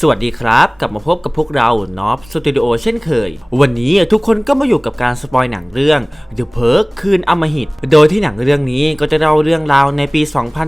สวัสดีครับ กลับมาพบกับพวกเรานอฟสตูดิโอเช่นเคย วันนี้ทุกคนก็มาอยู่กับการสปอยหนังเรื่อง The Perk คืนอมหิต โดยที่หนังเรื่องนี้ก็จะเล่าเรื่องราวในปี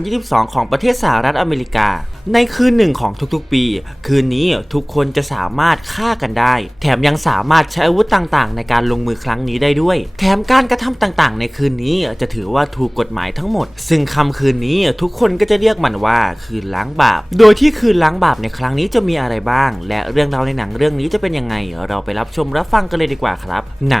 2022 ของประเทศสหรัฐอเมริกาในคืนหนึ่งของทุกๆปี คืนนี้ทุกคนจะสามารถฆ่ากันได้ แถมยังสามารถใช้อาวุธต่างๆ ในการลงมือครั้งนี้ได้ด้วย แถมการกระทำต่างๆ ในคืนนี้จะถือว่าถูกกฎหมายทั้งหมด ซึ่งคำคืนนี้ทุกคนก็จะเรียกมันว่าคืนล้างบาป โดยที่คืนล้างบาปในครั้งนี้จะมีอะไรบ้าง และเรื่องราวในหนังเรื่องนี้จะเป็นยังไง เราไปรับชมรับฟังกันเลยดีกว่าครับ หนั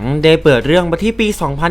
งได้เปิดเรื่องมาที่ปี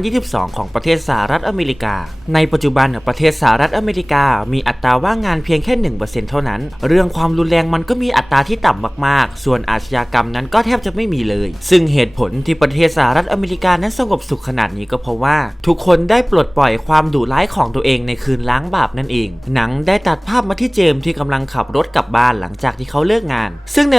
2022 ของประเทศสหรัฐอเมริกา ในปัจจุบันประเทศสหรัฐอเมริกา มีอัตราว่างงานเพียงแค่1%เท่านั้น เรื่องความรุนแรงมันก็มีอัตราที่ต่ำมากๆ ส่วนอาชญากรรมนั้นก็แทบจะไม่มีเลย ซึ่งเหตุผลที่ประเทศสหรัฐอเมริกานั้นสงบสุขขนาดนี้ก็เพราะว่า ทุกคนได้ปลดปล่อยความดุร้ายของตัวเองในคืนล้างบาปนั่นเอง หนังได้ตัดภาพมาที่เจมส์ที่กำลังขับรถกลับบ้านหลังจากที่เขาเลิกงาน ซึ่งใน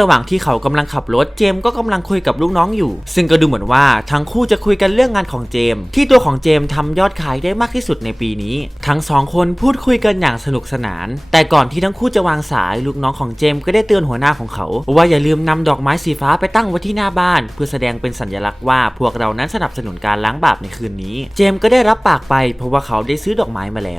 ระหว่างที่เขากำลังขับรถเจมส์ก็กำลังคุยกับลูกน้องอยู่ ซึ่งก็ดูเหมือนว่าทั้งคู่จะคุยกันเรื่องงานของเจมส์ที่ตัวของเจมส์ทำยอดขายได้มากที่สุดในปีนี้ ทั้งสองคนพูดคุยกันอย่างสนุกสนาน แต่ก่อนที่ทั้งคู่จะวางสายลูกน้องของเจมส์ก็ได้เตือนหัวหน้าของเขา ว่าอย่าลืมนำดอกไม้สีฟ้าไปตั้งไว้ที่หน้าบ้าน เพื่อแสดงเป็นสัญลักษณ์ว่าพวกเรานั้นสนับสนุนการล้างบาปในคืนนี้ เจมส์ก็ได้รับปากไปเพราะว่าเขาได้ซื้อดอกไม้มาแล้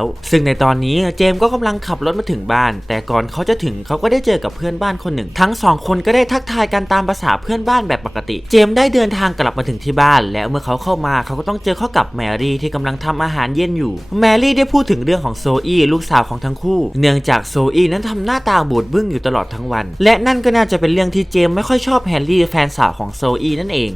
ว ซึ่งในตอนนี้เจมส์ก็กำลังขับรถมาถึงบ้าน แต่ก่อนเขาจะถึงเขาก็ได้เจอกับเพื่อนบ้านคนหนึ่ง ทั้งสองคนก็ได้ทักทายกันตามภาษาเพื่อนบ้านแบบปกติ เจมส์ได้เดินทางกลับมาถึงที่บ้าน แล้วเมื่อเขาเข้ามาเขาก็ต้องเจอเข้ากับแมรี่ที่กำลังทำอาหารเย็นอยู่ แมรี่ได้พูดถึงเรื่องของโซอี้ลูกสาวของทั้งคู่ เนื่องจากโซอี้นั้นทำหน้าตาบูดบึ้งอยู่ตลอดทั้งวัน และนั่นก็น่าจะเป็นเรื่องที่เจมไม่ค่อยชอบแฮร์รี่แฟนสาวของโซอี้นั่นเอง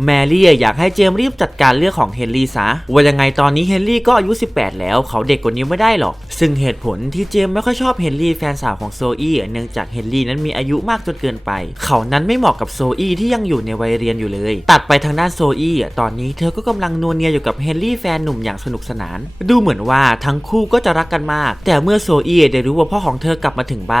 แมรี่อยากให้เจมรีบจัดการเรื่องของเฮนรี่ซะว่ายังไงตอนนี้เฮนรี่ก็อายุ 18 แล้ว เขาเด็กกว่านี้ไม่ได้หรอก ซึ่งเหตุผลที่เจมไม่ค่อยชอบเฮนรี่แฟนสาวของโซอี้เนื่องจากเฮนรี่นั้นมีอายุมากจนเกินไป เขานั้นไม่เหมาะกับโซอี้ที่ยังอยู่ในวัยเรียนอยู่เลย ตัดไปทางด้านโซอี้ตอนนี้เธอก็กำลังนัวเนียอยู่กับเฮนรี่แฟนหนุ่มอย่างสนุกสนาน ดูเหมือนว่าทั้งคู่ก็จะรักกันมาก แต่เมื่อโซอีได้รู้ว่าพ่อของเธอกลับมาถึงบ้า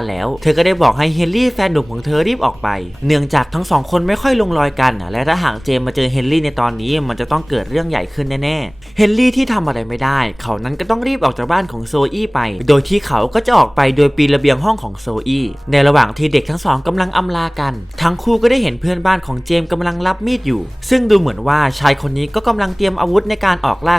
นแล้ว เธอก็ได้บอกให้เฮนรี่แฟนหนุ่มของเธอรีบออกไป เนื่องจากทั้งสองคนไม่ค่อยลงรอยกันและถ้าหากเจมมาเจอเฮนรี่ในตอนนี้มันจะต้องเกิดเรื่องใหญ่ขึ้นแน่ๆ เฮนรี่ที่ทำอะไรไม่ได้ เขานั้นก็ต้องรีบออกจากบ้านของโซอี้ไป โดยที่เขาก็จะออกไปโดยปีนระเบียงห้องของโซอี้ในระหว่างที่เด็กทั้งสองกำลังอำลากัน ทั้งคู่ก็ได้เห็นเพื่อนบ้านของเจมกำลังรับมีดอยู่ ซึ่งดูเหมือนว่าชายคนนี้ก็กำลังเตรียมอาวุธในการออกล่า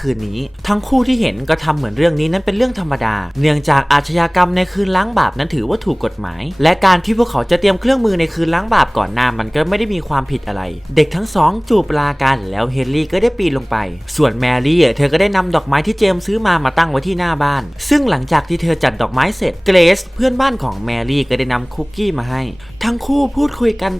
คืนนี้ ทั้งคู่ที่เห็นก็ทำเหมือนเรื่องนี้นั้นเป็นเรื่องธรรมดา เนื่องจากอาชญากรรมในคืนล้างบาปนั้นถือว่าถูกกฎหมาย และการที่พวกเขาจะเตรียมเครื่องมือในคืนล้างบาปก่อนหน้ามันก็ไม่ได้มีความผิดอะไร เด็กทั้งสองจูบลากันแล้วเฮนรี่ก็ได้ปีนลงไป ส่วนแมรี่เธอก็ได้นำดอกไม้ที่เจมส์ซื้อมามาตั้งไว้ที่หน้าบ้าน ซึ่งหลังจากที่เธอจัดดอกไม้เสร็จเกรซเพื่อนบ้านของแมรี่ก็ได้นำคุกกี้มาให้ ทั้งคู่พูดคุยกัน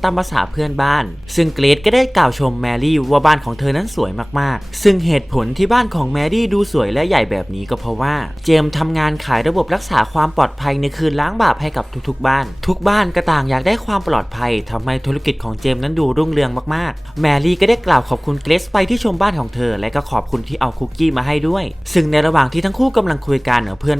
ตามภาษาเพื่อนบ้าน ซึ่งเกรซก็ได้กล่าวชมแมรี่ว่าบ้านของเธอนั้นสวยมากๆ ซึ่งเหตุผลที่บ้านของแมรี่ดูสวยและใหญ่แบบนี้ก็เพราะว่า เจมส์ทำงานขายระบบรักษาความปลอดภัยในคืนล้างบาปให้กับทุกๆบ้าน ทุกบ้านก็ต่างอยากได้ความปลอดภัยทำให้ธุรกิจของเจมส์นั้นดูรุ่งเรืองมากๆ แมรี่ก็ได้กล่าวขอบคุณเกรซไปที่ชมบ้านของเธอ และก็ขอบคุณที่เอาคุกกี้มาให้ด้วย ซึ่งในระหว่างที่ทั้งคู่กำลังคุยกันเพื่อน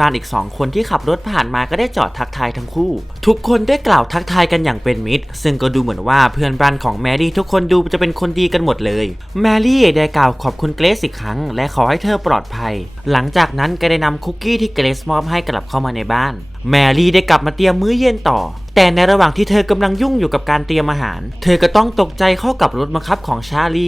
บ้านอีกสองคนที่ขับรถผ่านมาก็ได้จอดทักทายทั้งคู่ ทุกคนได้กล่าวทักทายกันอย่างเป็นมิตร ซึ่งก็ดูเหมือนว่าเพื่อนบ้านของแมรี่ทุกคนดูจะเป็นคนดีกันหมดเลย แมรี่ได้กล่าวขอบคุณเกรซอีกครั้ง และขอให้เธอปลอดภัย หลังจากนั้นก็ได้นำคุกกี้ที่เกรซมอบให้กลับเข้ามาในบ้าน แมรี่ได้กลับมาเตรียมมื้อเย็นต่อ แต่ในระหว่างที่เธอกำลังยุ่งอยู่กับการเตรียมอาหาร เธอก็ต้องตกใจเข้ากับรถบังคับของชาลี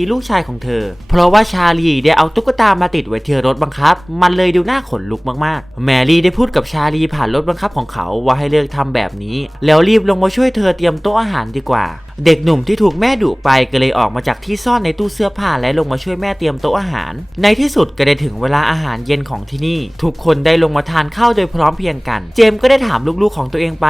ลูกชายของเธอ เพราะว่าชาลีได้เอาตุ๊กตามาติดไว้ที่รถบังคับ มันเลยดูน่าขนลุกมากๆ แมรี่ได้พูดกับชาลีผ่านรถบังคับของเขาว่าให้เลิกทำแบบนี้ แล้วรีบลงมาช่วยเธอเตรียมโต๊ะอาหารดีกว่า เด็กหนุ่มที่ถูกแม่ดุไปก็เลยออกมาจากที่ซ่อนในตู้เสื้อผ้าและลงมาช่วยแม่เตรียมโต๊ะอาหาร ในที่สุดก็ได้ถึงเวลาอาหารเย็นของที่นี่ ทุกคนได้ลงมาทานข้าวโดยพร้อมเพียงกัน เจมส์ก็ได้ถามลูกๆของตัวเองไป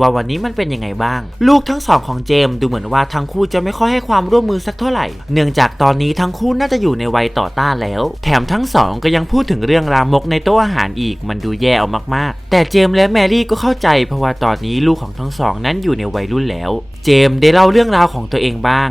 ว่าวันนี้มันเป็นยังไงบ้าง ลูกทั้งสองของเจมส์ดูเหมือนว่าทั้งคู่จะไม่ค่อยให้ความร่วมมือสักเท่าไหร่ เนื่องจากตอนนี้ทั้งคู่น่าจะอยู่ในวัยต่อต้านแล้ว แถมทั้งสองก็ยังพูดถึงเรื่องรามกในโต๊ะอาหารอีก มันดูแย่เอามากๆ แต่เจมส์และแมรี่ก็เข้าใจเพราะว่าตอนนี้ลูกของทั้งสองนั้นอยู่ในวัยรุ่นแล้ว เจมได้เล่าเรื่องราวของตัวเองบ้าง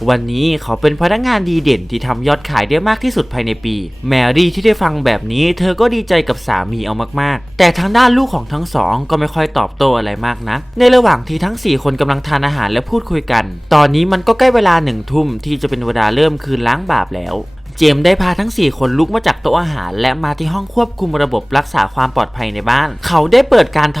วันนี้เขาเป็นพนักงานดีเด่นที่ทำยอดขายได้มากที่สุดภายในปี แมรี่ที่ได้ฟังแบบนี้ เธอก็ดีใจกับสามีเอามากๆ แต่ทางด้านลูกของทั้งสองก็ไม่ค่อยตอบโต้อะไรมากนะัก ในระหว่างที่ทั้ง 4 คนกำลังทานอาหารและพูดคุยกัน ตอนนี้มันก็ใกล้เวลาหนึ่งทุ่มที่จะเป็นเวลาเริ่มคืนล้างบาปแล้ว จมส์ได้พาทั้ง 4 คนลุกมาจากโต๊ะอาหาร และมาที่ห้องควบคุมระบบรักษาความปลอดภัยในบ้าน เขาได้เปิดการท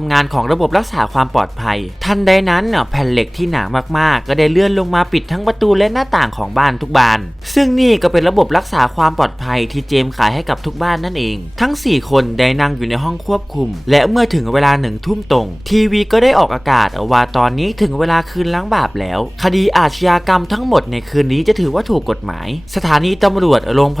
ำงานของระบบรักษาความปลอดภัย ทันใดนั้นน่ะแผ่นเหล็กที่หนามากๆ ก็ได้เลื่อนลงมาปิดทั้งประตูและหน้าต่างของบ้านทุกบาน ซึ่งนี่ก็เป็นระบบรักษาความปลอดภัยที่เจมส์ขายให้กับทุกบ้านนั่นเอง ทั้ง 4 คนได้นั่งอยู่ในห้องควบคุม และเมื่อถึงเวลาหนึ่งทุ่มตรง ทีวีก็ได้ออกอากาศว่าตอนนี้ถึงเวลาคืนล้างบาปแล้ว คดีอาชญากรรมทั้งหมดในคืนนี้จะถือว่าถูกกฎหมาย สถานีตำรวจโรงพ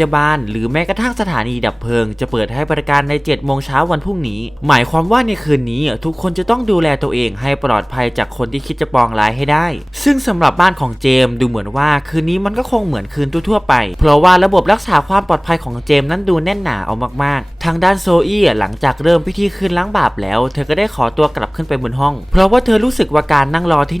ยาบาล หรือแม้กระทั่งสถานีดับเพลิง จะเปิดให้บริการใน7โมงเช้าวันพรุ่งนี้ หมายความว่าในคืนนี้ทุกคนจะต้องดูแลตัวเองให้ปลอดภัยจากคนที่คิดจะปองร้ายให้ได้ ซึ่งสำหรับบ้านของเจมดูเหมือนว่าคืนนี้มันก็คงเหมือนคืนทั่วๆไป เพราะว่าระบบรักษาความปลอดภัยของเจมนั้นดูแน่นหนาเอามากๆ ทางด้านโซอี้หลังจากเริ่มพิธีคืนล้างบาปแล้ว เธอก็ได้ขอตัวกลับขึ้นไปบนห้อง เพราะว่าเธอรู้สึกว่าการนั่งรอที่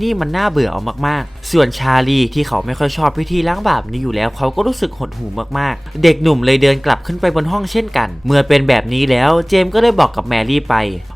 นี่มันน่าเบื่อเอามากๆ ส่วนชาลีที่เขาไม่ค่อยชอบพิธีล้างบาปนี้อยู่แล้ว เขาก็รู้สึกหดหู่มากๆ เด็กหนุ่มเลยเดินกลับขึ้นไปบนห้องเช่นกัน เมื่อเป็นแบบนี้แล้วเจมส์ก็ได้บอกกับแมรี่ไป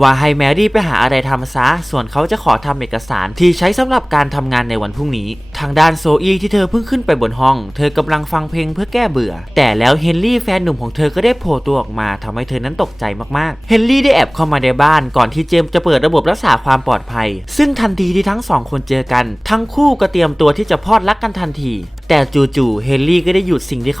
ว่าให้แมรี่ไปหาอะไรทำซะ ส่วนเขาจะขอทำเอกสารที่ใช้สำหรับการทำงานในวันพรุ่งนี้ ทางด้านโซอีที่เธอเพิ่งขึ้นไปบนห้อง เธอกำลังฟังเพลงเพื่อแก้เบื่อ แต่แล้วเฮนรี่แฟนหนุ่มของเธอก็ได้โผล่ตัวออกมาทำให้เธอนั้นตกใจมากๆ เฮนรี่ได้แอบเข้ามาในบ้านก่อนที่เจมส์จะเปิดระบบรักษาความปลอดภัย ซึ่งทันทีที่ทั้งสองคนเจอกัน ทั้งคู่ก็เตรียมตัวที่จะพอดรักกันทันที แต่จู่ๆเฮนรี่ก็ได้หยุดสิ่งที่เข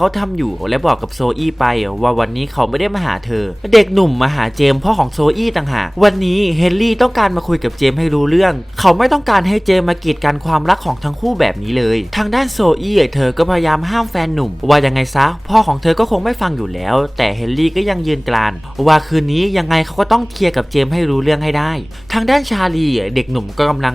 าทำอยู่และบอกกับโซอี้ไปว่าวันนี้เขาไม่ได้มาหาเธอ เด็กหนุ่มมาหาเจมส์พ่อของโซอี้ต่างหากวันนี้เฮนรี่ต้องการมาคุยกับเจมส์ให้รู้เรื่อง เขาไม่ต้องการให้เจมส์มากีดกันความรักของทั้งคู่แบบนี้เลย ทางด้านโซอี้เธอก็พยายามห้ามแฟนหนุ่ม ว่ายังไงซะพ่อของเธอก็คงไม่ฟังอยู่แล้ว แต่เฮนรี่ก็ยังยืนกรานว่าคืนนี้ยังไงเขาก็ต้องเคลียร์กับเจมส์ให้รู้เรื่องให้ได้ ทางด้านชาลีเด็กหนุ่มก็กำลัง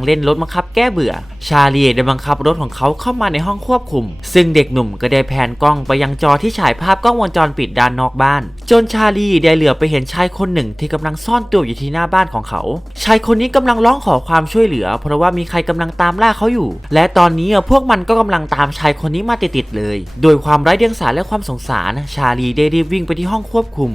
เล่นรถบังคับแก้เบื่อ ชาลีได้บังคับรถของเขาเข้ามาในห้องควบคุมซึ่งเด็กหนุ่มก็ได้แผนกล้องไปยังจอที่ฉายภาพกล้องวงจรปิดด้านนอกบ้าน จนชาลีได้เหลือไปเห็นชายคนหนึ่งที่กำลังซ่อนตัวอยู่ที่หน้าบ้านของเขา ชายคนนี้กำลังร้องขอความช่วยเหลือ เพราะว่ามีใครกำลังตามล่าเขาอยู่ และตอนนี้พวกมันก็กำลังตามชายคนนี้มาติดๆเลย โดยความไร้เดียงสาและความสงสาร ชาลีได้รีบวิ่งไปที่ห้องควบคุม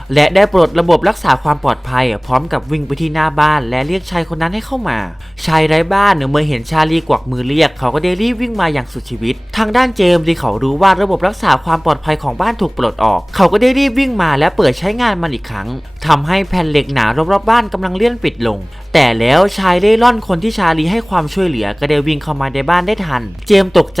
และได้ปลดระบบรักษาความปลอดภัย พร้อมกับวิ่งไปที่หน้าบ้าน และเรียกชายคนนั้นให้เข้ามา ชายไร้บ้านเมื่อเห็นชาลีกวักมือเรียก เขาก็ได้รีบวิ่งมาอย่างสุดชีวิตทางด้านเจมส์ที่เขารู้ว่าระบบรักษาความปลอดภัยของบ้านถูกปลดออก เขาก็ได้รีบวิ่งมาและเปิดใช้งานมันอีกครั้งทำให้แผ่นเหล็กหนารอบๆบ้านกำลังเลื่อนปิดลง แต่แล้วชายเล่ร่อนคนที่ชาลีให้ความช่วยเหลือก็ได้วิ่งเข้ามาในบ้านได้ทัน เจมตกใจ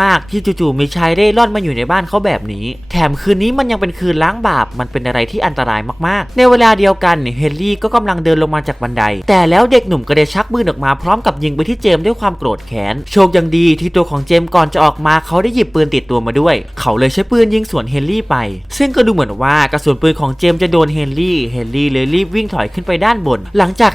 มากๆ ที่จู่ๆมีชายเล่ร่อนมาอยู่ในบ้านเขาแบบนี้ แถมคืนนี้มันยังเป็นคืนล้างบาปมันเป็นอะไรที่อันตรายมากๆ ในเวลาเดียวกันเฮนรี่ก็กำลังเดินลงมาจากบันได แต่แล้วเด็กหนุ่มก็ได้ชักปืนออกมาพร้อมกับยิงไปที่เจมด้วยความโกรธแค้นโชคยังดีที่ตัวของเจมก่อนจะออกมาเขาได้หยิบปืนติดตัวมาด้วย เขาเลยใช้ปืนยิงสวนเฮนรี่ไป ซึ่งก็ดูเหมือนว่ากระสุนปืนของเจมจะโดนเฮนรี่เฮนรี่เลยรีบวิ่งถอยขึ้นไปด้านบน หลังจาก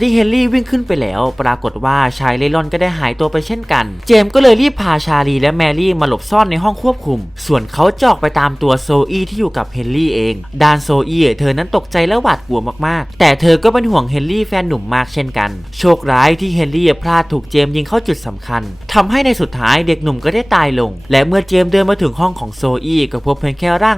ที่เฮนรี่วิ่งขึ้นไปแล้ว ปรากฏว่าชายเล่ร่อนก็ได้หายตัวไปเช่นกัน เจมก็เลยรีบพาชาลีและแมรี่มาหลบซ่อนในห้องควบคุม ส่วนเขาจอกไปตามตัวโซอี้ที่อยู่กับเฮนรี่เอง ดานโซอี้เธอนั้นตกใจและหวาดกลัวมากๆ แต่เธอก็เป็นห่วงเฮนรี่แฟนหนุ่มมากเช่นกัน โชคร้ายที่เฮนรี่พลาดถูกเจมยิงเข้าจุดสำคัญทำให้ในสุดท้ายเด็กหนุ่มก็ได้ตายลง และเมื่อเจมเดินมาถึงห้องของโซอี้ก็พบเพียงแค่ร่าง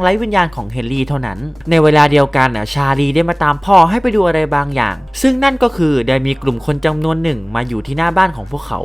ไร้วิญญาณของเฮนรี่เท่านั้น ในเวลาเดียวกันชาลีได้มาตามพ่อให้ไปดูอะไรบางอย่าง ซึ่งนั่นก็คือได้มีกลุ่มคนจำนวนหนึ่งมาอยู่ที่หน้าบ้านของพวกเขา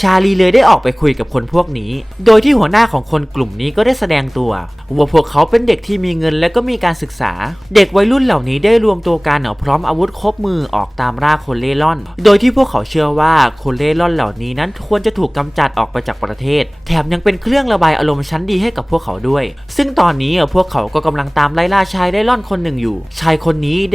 ชาลีเลยได้ออกไปคุยกับคนพวกนี้ โดยที่หัวหน้าของคนกลุ่มนี้ก็ได้แสดงตัว ว่าพวกเขาเป็นเด็กที่มีเงินและก็มีการศึกษา เด็กวัยรุ่นเหล่านี้ได้รวมตัวกันพร้อมอาวุธครบมือออกตามล่าคนเล่ร่อน โดยที่พวกเขาเชื่อว่าคนเล่ร่อนเหล่านี้นั้นควรจะถูกกำจัดออกไปจากประเทศแถมยังเป็นเครื่องระบายอารมณ์ชั้นดีให้กับพวกเขาด้วย ซึ่งตอนนี้พวกเขาก็กำลังตามไล่ล่าชายเล่ร่อนคนหนึ่งอยู่ ชายคนนี้ไ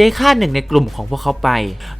ด้ฆ่าหนึ่งในกลุ่มของพวกเขาไป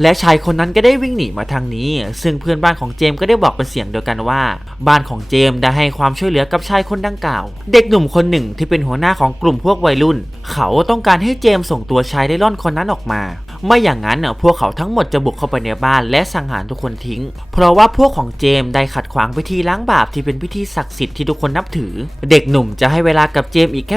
และชายคนนั้นก็ได้วิ่งหนีมาทางนี้ ซึ่งเพื่อนบ้านของเจมก็ได้บอกเป็นเสียงเดียวกันว่า บ้านของเจมได้ให้ความช่วยเหลือกับชายคนดังกล่าว เด็กหนุ่มคนหนึ่งที่เป็นหัวหน้าของกลุ่มพวกวัยรุ่น เขาต้องการให้เจมส่งตัวชายเล่ร่อนคนนั้นออกมา ไม่อย่างนั้นพวกเขาทั้งหมดจะบุกเข้าไปในบ้านและสังหารทุกคนทิ้ง เพราะว่าพวกของเจมได้ขัดขวางพิธีล้างบาปที่เป็นพิธีศักดิ์สิทธิ์ที่ทุกคนนับถือ เด็กหนุ่มจะให้เวลากับเจมอีกแค่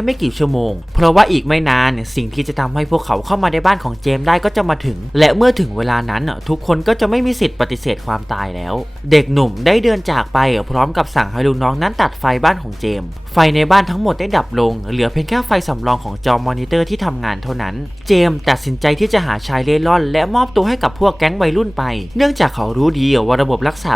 ไม่กี่ชั่วโมง เพราะว่าอีกไม่นานสิ่งที่จะทำให้พวกเขาเข้ามาในบ้านของเจมได้ก็จะมาถึง และเมื่อถึงเวลานั้นทุกคนก็จะไม่มีสิทธิ์ปฏิเสธความตายแล้ว เด็กหนุ่มได้เดินจากไปพร้อมกับสั่งให้ลูกน้องนั้นตัดไฟบ้านของเจม ไฟในบ้านทั้งหมดได้ดับลง เหลือเพียงแค่ไฟสำรองของจอมอนิเตอร์ที่ทำงานเท่านั้น เจมตัดสินใจที่จะหาชายเล่ร่อน และมอบตัวให้กับพวกแก๊งวัยรุ่นไป เนื่องจากเขารู้ดีว่าระบบรักษา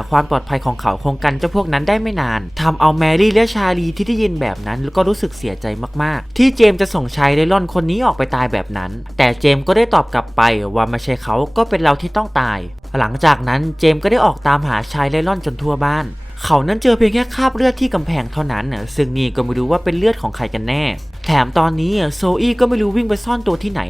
ความปลอดภัยของเขาคงกันเจ้าพวกนั้นได้ไม่นานทำเอาแมรี่และชาลีที่ได้ยินแบบนั้นก็รู้สึกเสียใจมากๆ ที่เจมส์จะส่งชายเล่ร่อนคนนี้ออกไปตายแบบนั้น แต่เจมส์ก็ได้ตอบกลับไปว่าไม่ใช่เขาก็เป็นเราที่ต้องตาย หลังจากนั้นเจมส์ก็ได้ออกตามหาชายเล่ร่อนจนทั่วบ้าน เขานั้นเจอเพียงแค่คราบเลือดที่กำแพงเท่านั้นนะซึ่งนี่ก็ไม่รู้ว่าเป็นเลือดของใครกันแน่ แถมตอนนี้โซอี้ก็ไม่รู้วิ่งไปซ่อนตัวที่ไหน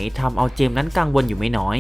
ทำเอาเจมส์นั้นกังวลอยู่ไม่น้อย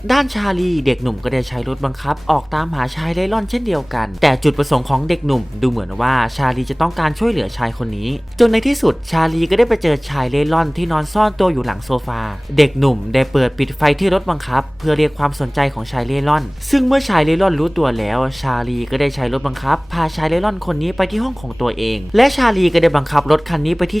ด้านชาลีเด็กหนุ่มก็ได้ใช้รถบังคับ ออกตามหาชายเล่ร่อนเช่นเดียวกัน แต่จุดประสงค์ของเด็กหนุ่ม ดูเหมือนว่าชาลีจะต้องการช่วยเหลือชายคนนี้ จนในที่สุดชาลีก็ได้ไปเจอชายเล่ร่อนที่นอนซ่อนตัวอยู่หลังโซฟา เด็กหนุ่มได้เปิดปิดไฟที่รถบังคับ เพื่อเรียกความสนใจของชายเล่ร่อน ซึ่งเมื่อชายเล่ร่อนรู้ตัวแล้ว ชาลีก็ได้ใช้รถบังคับ พาชายเล่ร่อนคนนี้ไปที่ห้องของตัวเอง และชาลีก็ได้บังคับรถคันนี้ไปที่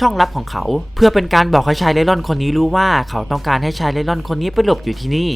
ช่องลับของเขา เพื่อเป็นการบอกให้ชายเล่ร่อนคนนี้รู้ว่า เขาต้องการให้ชายเล่ร่อนคนนี้ไปหลบอยู่ที่นี่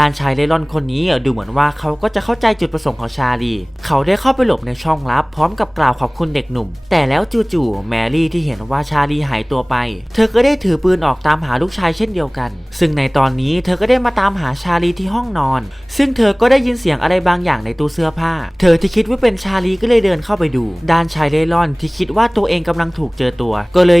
ดานชายเล่ร่อนคนนี้ดูเหมือนว่าเขาก็จะเข้าใจจุดประสงค์ของชาลี เขาได้เข้าไปหลบในช่องลับ พร้อมกับกล่าวขอบคุณเด็กหนุ่ม แต่แล้วจู่ๆแมรี่ที่เห็นว่าชาลีหายตัวไป เธอก็ได้ถือปืนออกตามหาลูกชายเช่นเดียวกัน ซึ่งในตอนนี้เธอก็ได้มาตามหาชาลีที่ห้องนอน ซึ่งเธอก็ได้ยินเสียงอะไรบางอย่างในตู้เสื้อผ้า เธอที่คิดว่าเป็นชาลีก็เลยเดินเข้าไปดู ด้านชายเล่ร่อนที่คิดว่าตัวเองกำลังถูกเจอตัว ก็เลย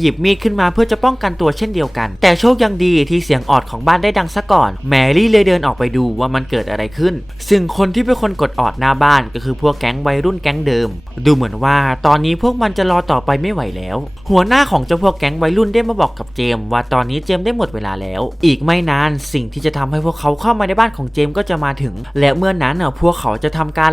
หยิบมีดขึ้นมาเพื่อจะป้องกันตัวเช่นเดียวกัน แต่โชคยังดีที่เสียงออดของบ้านได้ดังซะก่อน แมรี่เลยเดินออกไปดูว่ามันเกิดอะไรขึ้น ซึ่งคนที่เป็นคนกดออดหน้าบ้านก็คือพวกแก๊งวัยรุ่นแก๊งเดิม ดูเหมือนว่าตอนนี้พวกมันจะรอต่อไปไม่ไหวแล้ว หัวหน้าของเจ้าพวกแก๊งวัยรุ่นได้มาบอกกับเจม ว่าตอนนี้เจมได้หมดเวลาแล้ว อีกไม่นานสิ่งที่จะทำให้พวกเขาเข้ามาในบ้านของเจมก็จะมาถึง และเมื่อนั้นน่ะพวกเขาจะทำการ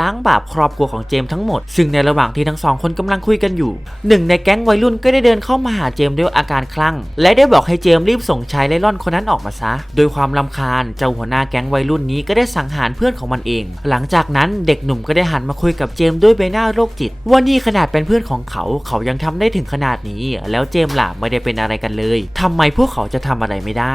ล้างบาปครอบครัวของเจมทั้งหมด ซึ่งในระหว่างที่ทั้งสองคนกำลังคุยกันอยู่หนึ่งในแก๊งวัยรุ่นก็ได้เดินเข้ามาหาเจมด้วยอาการคลั่ง และได้บอกให้เจมรีบส่งชายเล่ร่อนคนนั้นออกมาซะ โดยความลำคาญเจ้าหัวหน้าแก๊งวัยรุ่นนี้ก็ได้สังหารเพื่อนของมันเอง หลังจากนั้นเด็กหนุ่มก็ได้หันมาคุยกับเจมด้วยใบหน้าโรคจิต ว่านี่ขนาดเป็นเพื่อนของเขาเขายังทำได้ถึงขนาดนี้ แล้วเจมล่ะไม่ได้เป็นอะไรกันเลยทำไมพวกเขาจะทำอะไรไม่ได้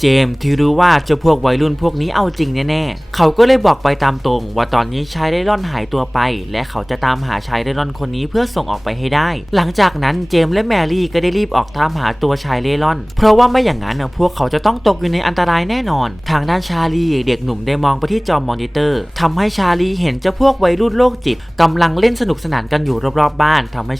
เจมส์ที่รู้ว่าเจ้าพวกวัยรุ่นพวกนี้เอาจริงแน่ๆ เขาก็เลยบอกไปตามตรง ว่าตอนนี้ชายได้ร่อนหายตัวไป และเขาจะตามหาชายได้ร่อนคนนี้เพื่อส่งออกไปให้ได้ หลังจากนั้นเจมส์และแมรี่ก็ได้รีบออกตามหาตัวชายเล่ร่อน เพราะว่าไม่อย่างนั้นพวกเขาจะต้องตกอยู่ในอันตรายแน่นอน ทางด้านชาลีเด็กหนุ่มได้มองไปที่จอมอนิเตอร์ทำให้ชาลีเห็นเจ้าพวกวัยรุ่นโรคจิตกำลังเล่นสนุกสนานกันอยู่รอบๆบ้านทำให้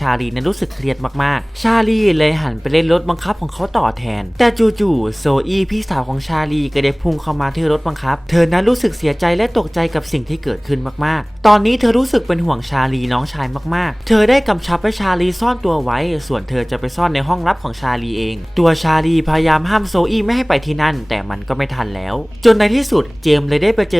ชาลีนั้นรู้สึกเครียดมากๆ ชาลีเลยหันไปเล่นรถบังคับของเขาต่อแทน แต่จู่ๆโซอี้พี่สาวของชาลีก็ได้พุ่งเข้ามาที่รถบังคับ เธอนั้นรู้สึกเสียใจและตกใจกับสิ่งที่เกิดขึ้นมากๆ ตอนนี้เธอรู้สึกเป็นห่วงชาลีน้องชายมากๆ เธอได้กำชับให้ชาลีซ่อนตัวไว้ ส่วนเธอจะไปซ่อนในห้องลับของชาลีเอง ตัวชาลีพยายามห้ามโซอี้ไม่ให้ไปที่นั่น แต่มันก็ไม่ทันแล้ว จนในที่สุดเจมส์เลยได้ไปเจ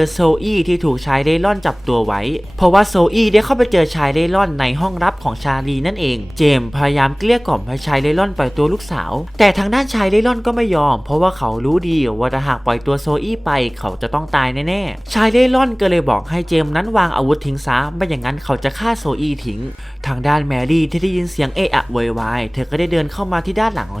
อโซอี้ที่ถูกชายเล่ร่อนจับตัวไว้ เพราะว่าโซอี้ได้เข้าไปเจอชายเล่ร่อนในห้องลับของชาลีนั่นเอง เจมส์พยายามเกลี้ยกล่อมให้ชายเล่ร่อนปล่อยตัวลูกสาว แต่ทางด้านชายเล่ร่อนก็ไม่ยอม เพราะว่าเขารู้ดีว่าถ้าหากปล่อยตัวโซอี้ไปเขาจะต้องตายแน่ๆ ชายเล่ร่อนก็เลยบอกให้เจมส์นั้นวางอาวุธทิ้งซะไม่อย่างนั้นเขาจะฆ่าโซอี้ทิ้ง ทางด้านแมรี่ที่ได้ยินเสียงเอะอะโวยวายเธอก็ได้เดินเข้ามาที่ด้านหลังขอ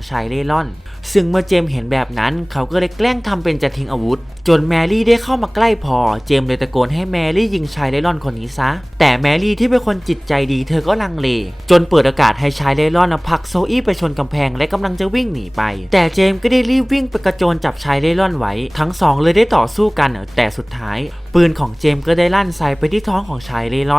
งชายเล่ร่อน ซึ่งเมื่อเจมส์เห็นแบบนั้นเขาก็เลยแกล้งทำเป็นจะทิ้งอาวุธ จนแมรี่ได้เข้ามาใกล้พอ เจมส์เลยตะโกนให้แมรี่ยิงชายเล่ร่อนคนนี้ซะ แต่แมรี่ที่เป็นคนจิตใจดีเธอก็ลังเล จนเปิดโอกาสให้ชายเล่ร่อนผลักโซอี้ไปชนกำแพงและกำลังจะวิ่งหนีไป แต่เจมส์ก็ได้รีบวิ่งไปกระโจนจับชายเล่ร่อนไว้ ทั้งสองเลยได้ต่อสู้กัน แต่สุดท้าย ปืนของเจมส์ก็ได้ลั่นใส่ไปที่ท้องของชายเล่ร่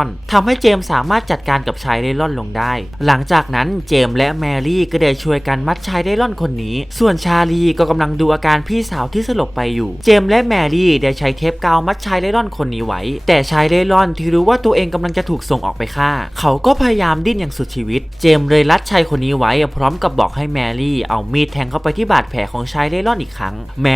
อนทำให้เจมส์สามารถจัดการกับชายเล่ร่อนลงได้ หลังจากนั้นเจมส์และแมรี่ก็ได้ช่วยกันมัดชายเล่ร่อนคนนี้ ส่วนชาลีก็กำลังดูอาการพี่สาวที่สลบไปอยู่ เจมส์และแมรี่ได้ใช้เทปกาวมัดชายเล่ร่อนคนนี้ไว้ แต่ชายเล่ร่อนที่รู้ว่าตัวเองกำลังจะถูกส่งออกไปฆ่า เขาก็พยายามดิ้นอย่างสุดชีวิต เจมส์เลยรัดชายคนนี้ไว้ พร้อมกับบอกให้แมรี่เอามีดแทงเข้าไปที่บาดแผลของชายเล่ร่อนอีกครั้งแม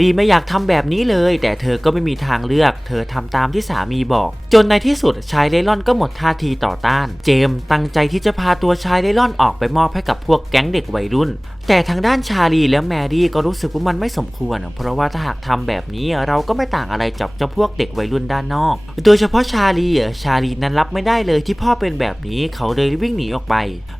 รี่ไม่อยากทำแบบนี้เลย แต่เธอก็ไม่มีทางเลือก เธอทำตามที่สามีบอก จนในที่สุดชายเล่ร่อนก็หมดท่าทีต่อต้าน เจมตั้งใจที่จะพาตัวชายเล่ร่อนออกไปมอบให้กับพวกแก๊งเด็กวัยรุ่น แต่ทางด้านชาลีและแมรี่ก็รู้สึกว่ามันไม่สมควร เพราะว่าถ้าหากทำแบบนี้เราก็ไม่ต่างอะไรจากเจ้าพวกเด็กวัยรุ่นด้านนอก โดยเฉพาะชาลีชาลีนั้นรับไม่ได้เลยที่พ่อเป็นแบบนี้เขาเลยวิ่งหนีออกไป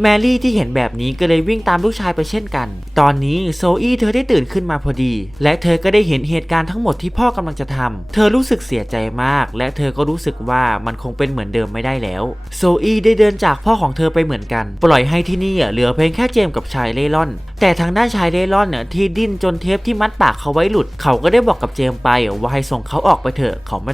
แมรี่ที่เห็นแบบนี้ก็เลยวิ่งตามลูกชายไปเช่นกัน ตอนนี้โซอี้เธอได้ตื่นขึ้นมาพอดี และเธอก็ได้เห็นเหตุการณ์ทั้งหมดที่พ่อกำลังจะทำเธอรู้สึกเสียใจมาก และเธอก็รู้สึกว่ามันคงเป็นเหมือนเดิมไม่ได้แล้วโซอี้ได้เดินจากพ่อของเธอไปเหมือนกัน ปล่อยให้ที่นี่เหลือเพียงแค่เจมส์กับชายเล่ร่อน แต่ทางด้านชายเล่ร่อนเนี่ยที่ดิ้นจนเทปที่มัดปากเขาไว้หลุด เขาก็ได้บอกกับเจมไปว่าให้ส่งเขาออกไปเถอะเขาไม่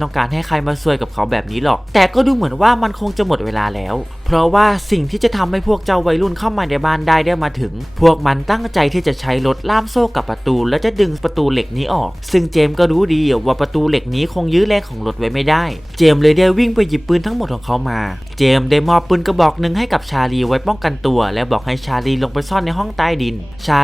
ต้องการให้ใครมาซวยกับเขาแบบนี้หรอก แต่ก็ดูเหมือนว่ามันคงจะหมดเวลาแล้ว เพราะว่าสิ่งที่จะทำให้พวกเจ้าวัยรุ่นเข้ามาในบ้านได้ได้มาถึง พวกมันตั้งใจที่จะใช้รถล่ามโซ่กับประตู แล้วจะดึงประตูเหล็กนี้ออก ซึ่งเจมก็รู้ดีว่าประตูเหล็กนี้คงยื้อแรงของรถไว้ไม่ได้ เจมเลยได้วิ่งไปหยิบปืนทั้งหมดของเขามาเจมส์ได้มอบปืนกระบอกหนึ่งให้กับชาลีไว้ป้องกันตัว และบอกให้ชาลีลงไปซ่อนในห้องใต้ดิน ชา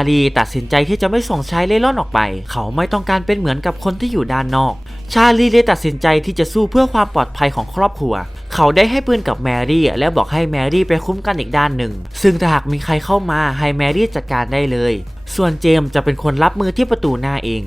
ลีตัดสินใจที่จะไม่ส่งชายเล่ร่อนออกไป เขาไม่ต้องการเป็นเหมือนกับคนที่อยู่ด้านนอก ชาลีเลยตัดสินใจที่จะสู้เพื่อความปลอดภัยของครอบครัว เขาได้ให้ปืนกับแมรี่ และบอกให้แมรี่ไปคุ้มกันอีกด้านหนึ่ง ซึ่งถ้าหากมีใครเข้ามาให้แมรี่จัดการได้เลย ส่วนเจมส์จะเป็นคนรับมือที่ประตูหน้าเอง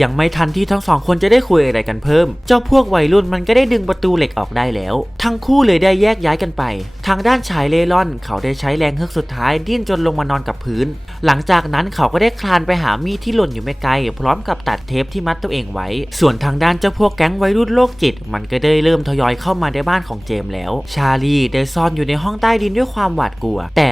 ยังไม่ทันที่ทั้งสองคนจะได้คุยอะไรกันเพิ่ม เจ้าพวกวัยรุ่นมันก็ได้ดึงประตูเหล็กออกได้แล้ว ทั้งคู่เลยได้แยกย้ายกันไป ทางด้านชายเล่ร่อน เขาได้ใช้แรงเฮือกสุดท้ายดิ้นจนลงมานอนกับพื้น หลังจากนั้นเขาก็ได้คลานไปหามีดที่หล่นอยู่ไม่ไกล พร้อมกับตัดเทปที่มัดตัวเองไว้ ส่วนทางด้านเจ้าพวกแก๊งวัยรุ่นโรคจิต มันก็ได้เริ่มทยอยเข้ามาในบ้านของเจมส์แล้ว ชาลีได้ซ่อนอยู่ในห้องใต้ดินด้วยความหวาดกลัว แต่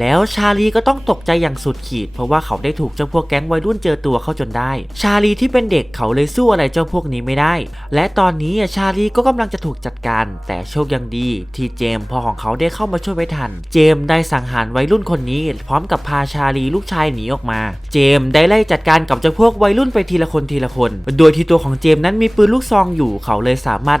แล้วชาลีก็ต้องตกใจอย่างสุดขีด เพราะว่าเขาได้ถูกเจ้าพวกแก๊งวัยรุ่นเจอตัวเข้าจนได้ ชาลีที่เป็นเด็กเขาเลยสู้อะไรเจ้าพวกนี้ไม่ได้ และตอนนี้ชาลีก็กำลังจะถูกจัดการ แต่โชคยังดีที่เจมส์พ่อของเขาได้เข้ามาช่วยไว้ทัน เจมส์ได้สังหารวัยรุ่นคนนี้ พร้อมกับพาชาลีลูกชายหนีออกมา เจมส์ได้ไล่จัดการกับเจ้าพวกวัยรุ่นไปทีละคนทีละคน โดยที่ตัวของเจมส์นั้นมีปืนลูกซองอยู่ เขาเลยสามารถ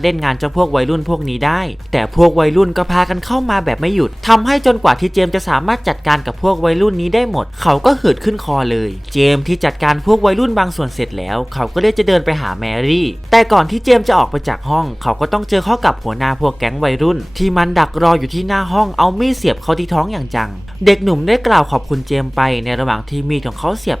เล่นงานเจ้าพวกวัยรุ่นพวกนี้ได้ แต่พวกวัยรุ่นก็พากันเข้ามาแบบไม่หยุดทำให้จนกว่าที่เจมส์จะสามารถจัดการกับพวกวัยรุ่นนี้ได้หมด เขาก็หืดขึ้นคอเลยเจมที่จัดการพวกวัยรุ่นบางส่วนเสร็จแล้ว เขาก็ได้จะเดินไปหาแมรี่ แต่ก่อนที่เจมจะออกไปจากห้อง เขาก็ต้องเจอเข้ากับหัวหน้าพวกแก๊งวัยรุ่น ที่มันดักรออยู่ที่หน้าห้องเอามีดเสียบเข้าที่ท้องอย่างจัง เด็กหนุ่มได้กล่าวขอบคุณเจมไปในระหว่างที่มีดของเขาเสียบ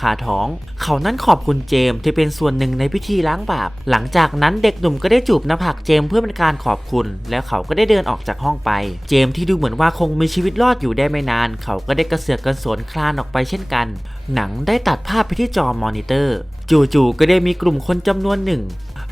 คาท้อง เขานั้นขอบคุณเจมที่เป็นส่วนหนึ่งในพิธีล้างบาป หลังจากนั้นเด็กหนุ่มก็ได้จูบหน้าผากเจมเพื่อเป็นการขอบคุณ แล้วเขาก็ได้เดินออกจากห้องไป เจมที่ดูเหมือนว่าคงมีชีวิตรอดอยู่ได้ไม่นาน เขาก็ได้กระเสือกกระสนคลานออกไปเช่นกัน หนังได้ตัดภาพไปที่จอมอนิเตอร์จู่ๆก็ได้มีกลุ่มคนจำนวนหนึ่ง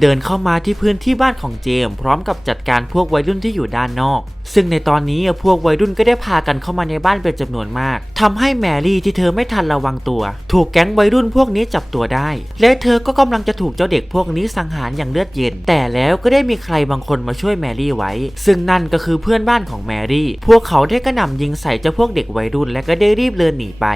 เดินเข้ามาที่พื้นที่บ้านของเจมส์พร้อมกับจัดการพวกวัยรุ่นที่อยู่ด้านนอก ซึ่งในตอนนี้พวกวัยรุ่นก็ได้พากันเข้ามาในบ้านเป็นจำนวนมากทำให้แมรี่ที่เธอไม่ทันระวังตัว ถูกแก๊งวัยรุ่นพวกนี้จับตัวได้ และเธอก็กำลังจะถูกเจ้าเด็กพวกนี้สังหารอย่างเลือดเย็น แต่แล้วก็ได้มีใครบางคนมาช่วยแมรี่ไว้ ซึ่งนั่นก็คือเพื่อนบ้านของแมรี่ พวกเขาได้กระหน่ำยิงใส่เจ้าพวกเด็กวัยรุ่น และก็ได้รีบเดินหนีไป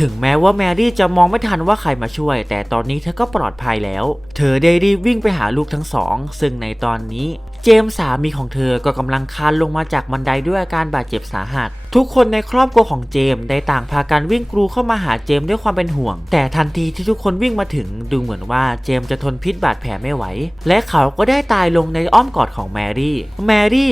ถึงแม้ว่าแมรี่จะมองไม่ทันว่าใครมาช่วย แต่ตอนนี้เธธอก็ปลอดภัยแล้ว เธอได้รีบวิ่งไปหาลูกทั้งสอง ซึ่งในตอนนี้เจมส์สามีของเธอก็กำลังคลานลงมาจากบันไดด้วยอาการบาดเจ็บสาหัส ทุกคนในครอบครัวของเจมส์ได้ต่างพากันวิ่งกรูเข้ามาหาเจมส์ด้วยความเป็นห่วง แต่ทันทีที่ทุกคนวิ่งมาถึงดูเหมือนว่าเจมส์จะทนพิษบาดแผลไม่ไหว และเขาก็ได้ตายลงในอ้อมกอดของแมรี่ แมรี่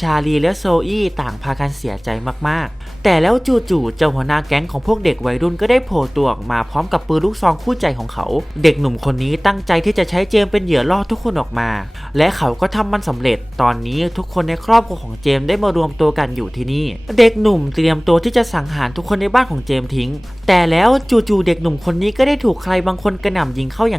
ชาลีและโซอี้ต่างพากันเสียใจมากๆ แต่แล้วจู่ๆเจ้าหัวหน้าแก๊งของพวกเด็กวัยรุ่นก็ได้โผล่ตัวออกมาพร้อมกับปืนลูกซองคู่ใจของเขา เด็กหนุ่มคนนี้ตั้งใจที่จะใช้เจมเป็นเหยื่อล่อทุกคนออกมา และเขาก็ทำมันสำเร็จ ตอนนี้ทุกคนในครอบครัวของเจมได้มารวมตัวกันอยู่ที่นี่ เด็กหนุ่มเตรียมตัวที่จะสังหารทุกคนในบ้านของเจมทิ้งแต่แล้วจู่ๆเด็กหนุ่มคนนี้ก็ได้ถูกใครบางคนกระหน่ำยิงเข้าอย่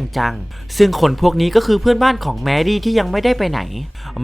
างจัง ซึ่งคนพวกนี้ก็คือเพื่อนบ้านของแมรี่ที่ยังไม่ได้ไปไหน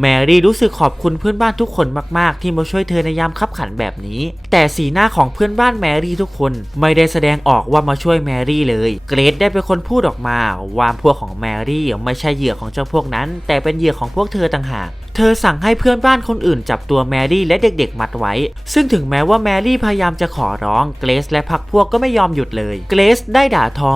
แมรี่รู้สึกขอบคุณเพื่อนบ้านทุกคนมากๆ ที่มาช่วยเธอในยามคับขันแบบนี้ แต่สีหน้าของเพื่อนบ้านแมรี่ทุกคน ไม่ได้แสดงออกว่ามาช่วยแมรี่เลย เกรดได้เป็นคนพูดออกมาว่าพวกของแมรี่ไม่ใช่เหยื่อของเจ้าพวกนั้น แต่เป็นเหยื่อของพวกเธอต่างหากเธอสั่งให้เพื่อนบ้านคนอื่นจับตัวแมรี่และเด็กๆ มัดไว้ ซึ่งถึงแม้ว่าแมรี่พยายามจะขอร้องเกรซและพักพวกก็ไม่ยอมหยุดเลยเกรซได้ด่าทอ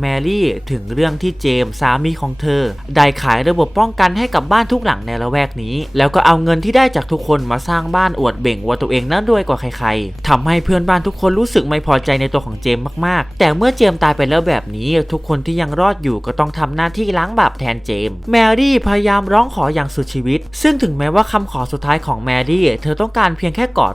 แมรี่ถึงเรื่องที่เจมส์สามีของเธอ ได้ขายระบบป้องกันให้กับบ้านทุกหลังในละแวกนี้ แล้วก็เอาเงินที่ได้จากทุกคนมาสร้างบ้านอวดเบ่งว่าตัวเองนั้นรวยกว่าใครๆทำให้เพื่อนบ้านทุกคนรู้สึกไม่พอใจในตัวของเจมส์มากๆ แต่เมื่อเจมส์ตายไปแล้วแบบนี้ ทุกคนที่ยังรอดอยู่ก็ต้องทำหน้าที่ล้างบาปแทนเจมส์แมรี่พยายามร้องขออย่างสุดชีวิต ซึ่งถึงแม้ม้ว่าคำขอสุดท้ายของแมรี่เธอต้องการเพียงแค่กอด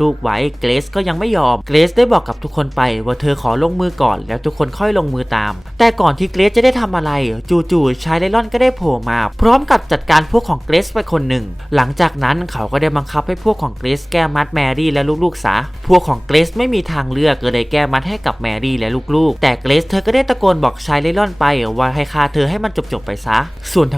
ลูกไว้เกรซก็ยังไม่ยอมเกรซได้บอกกับทุกคนไปว่าเธอขอลงมือก่อนแล้วทุกคนค่อยลงมือตาม แต่ก่อนที่เกรซจะได้ทำอะไร จู่ๆชายไลลอนก็ได้โผล่มา พร้อมกับจัดการพวกของเกรซไปคนหนึ่ง หลังจากนั้นเขาก็ได้บังคับให้พวกของเกรซแก้มัดแมรี่และลูกๆซะพวกของเกรซไม่มีทางเลือกก็เลยแก้มัดให้กับแมรี่และลูกๆ แต่เกรซเธอก็ได้ตะโกนบอกชายไลลอนไปว่าให้ฆ่าเธอให้มันจบๆไปซะ ส่วนท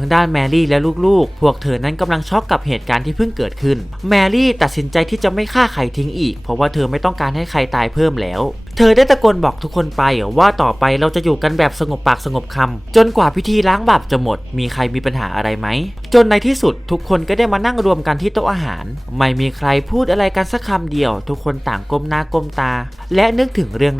างด้านแมรี่และลูกๆ พวกเธอนั้นกำลังช็อกกับเหตุการณ์ที่เพิ่งเกิดขึ้น แมรี่ตัดสินใจที่จะไม่ฆ่าใครทิ้งอีก เพราะว่าเธอไม่ต้องการให้ใครตายเพิ่มแล้ว เธอได้ตะโกนบอกทุกคนไปว่าต่อไปเราจะอยู่กันแบบสงบปากสงบคำจนกว่าพิธีล้างบาปจะหมด มีใครมีปัญหาอะไรไหม จนในที่สุดทุกคนก็ได้มานั่งรวมกันที่โต๊ะอาหาร ไม่มีใครพูดอะไรกันสักคำเดียว ทุกคนต่างก้มหน้าก้มตา และนึกถึงเรื่อง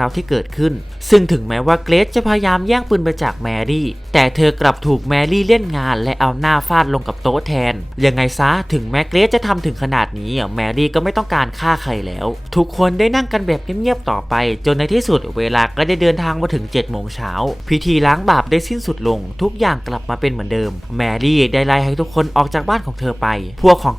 ราวที่เกิดขึ้น ซึ่งถึงแม้ว่าเกรซจะพยายามแย่งปืนไปจากแมรี่ แต่เธอกลับถูกแมรี่เล่นงาน และเอาหน้าฟาดลงกับโต๊ะแทน ยังไงซะถึงแม้เกรซจะทำถึงขนาดนี้แมรี่ก็ไม่ต้องการฆ่าใครแล้ว ทุกคนได้นั่งกันแบบเงียบๆต่อไปจจนในที่สุดเวลาก็ได้เดินทางมาถึง7โมงเช้า พิธีล้างบาปได้สิ้นสุดลง ทุกอย่างกลับมาเป็นเหมือนเดิม แมรี่ได้ไล่ให้ทุกคนออกจากบ้านของเธอไป พวกของ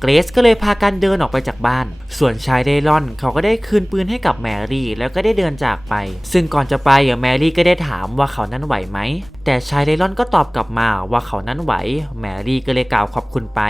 เกรซก็เลยพากันเดินออกไปจากบ้าน ส่วนชายเดรอนเขาก็ได้คืนปืนให้กับแมรี่แล้วก็ได้เดินจากไป ซึ่งก่อนจะไปแมรี่ก็ได้ถามว่าเขานั้นไหวไหม แต่ชายไดรอนก็ตอบกลับมาว่าเขานั้นไหว แมรี่ก็เลยกล่าวขอบคุณไป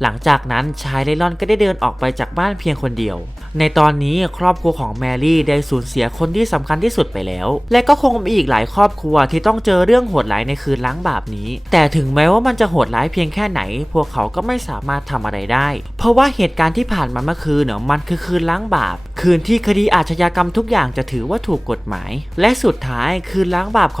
หลังจากนั้นชายไดรอนก็ได้เดินออกไปจากบ้านเพียงคนเดียว ในตอนนี้ครอบครัวของแมรี่ได้สูญเสียคนที่ที่สำคัญที่สุดไปแล้ว และก็คงมีอีกหลายครอบครัวที่ต้องเจอเรื่องโหดร้ายในคืนล้างบาปนี้ แต่ถึงแม้ว่ามันจะโหดร้ายเพียงแค่ไหน พวกเขาก็ไม่สามารถทำอะไรได้ เพราะว่าเหตุการณ์ที่ผ่านมาเมื่อคืนเนี่ยมันคือคืนล้างบาป คืนที่คดีอาชญากรรมทุกอย่างจะถือว่าถูกกฎหมาย และสุดท้ายคืนล้างบาปข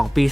องปี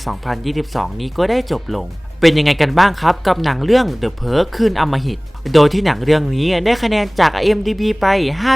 2022 นี้ก็ได้จบลง เป็นยังไงกันบ้างครับกับหนังเรื่อง The Perk คืนอมหิต โดยที่หนังเรื่องนี้ได้คะแนนจาก IMDb ไป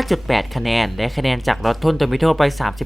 5.8 คะแนนและคะแนนจาก Rotten Tomato ไป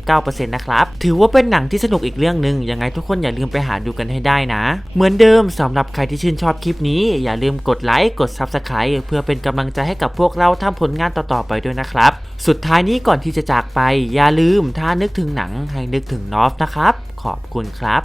39%นะครับ ถือว่าเป็นหนังที่สนุกอีกเรื่องหนึ่งยังไงทุกคนอย่าลืมไปหาดูกันให้ได้นะ เหมือนเดิมสำหรับใครที่ชื่นชอบคลิปนี้ อย่าลืมกดไลค์ กด Subscribe เพื่อเป็นกำลังใจให้กับพวกเราทำผลงานต่อๆไปด้วยนะครับ สุดท้ายนี้ก่อนที่จะจากไป อย่าลืมถ้านึกถึงหนังให้นึกถึงนอฟนะครับ ขอบคุณครับ